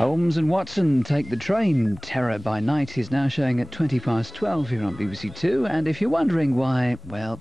Holmes and Watson take the train. Terror by Night is now showing at 20 past 12 here on BBC Two. And if you're wondering why, well,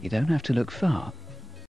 you don't have to look far.